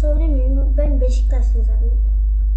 söylemiyorum. Ben Beşiktaşlıyım zaten.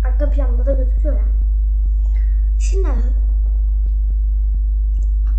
Arka planda da gözüküyor yani. Şimdi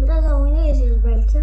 Biraz da oyuna geçeriz belki.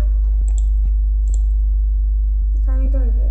Bir tane de.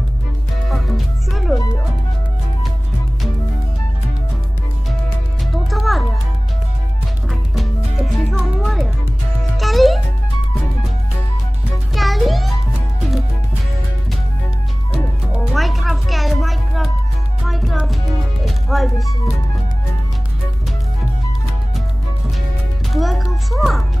错!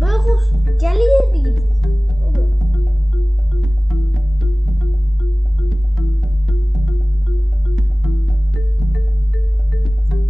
Böyle geliyor gibi.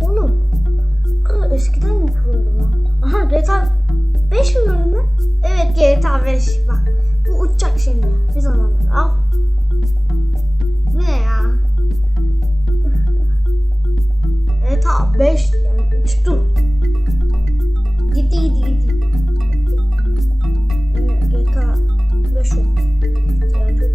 Oğlum. Aa, eskiden mi kuruldu lan? Aha GTA 5 mi bölümü? Evet GTA 5 bak. Bu uçacak şimdi. Bir zamanlar al. Bu ne ya? GTA 5 yani uçtu. Gitti gitti.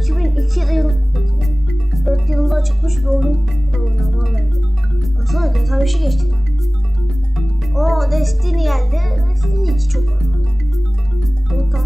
2002 yıl 4 yılında çıkmış bir oyun oynamalıydı. Baksana GTA 5'i geçti. O Destiny geldi. Destiny 2 çok var. Dota.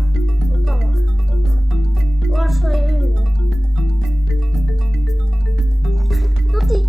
Dota var. Dota. Var sayılmıyor. Dota 2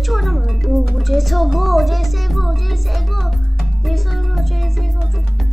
hiç oynamadım. Oo, CSGO, CSGO, CSGO. CSGO, CSGO çok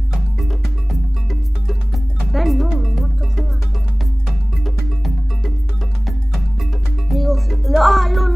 啊，露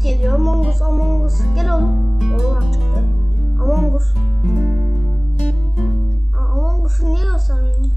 Us geliyor. Among Us, Among Us. Gel oğlum. Oğlan çıktı. Among Us. Aa, Among Us'u niye göstermiyorsun?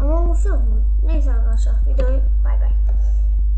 Among Us yok mu? Neyse arkadaşlar. Videoyu bay bay.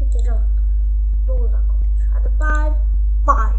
Bitireceğim. Bu uzak olmuş. Hadi bay bay.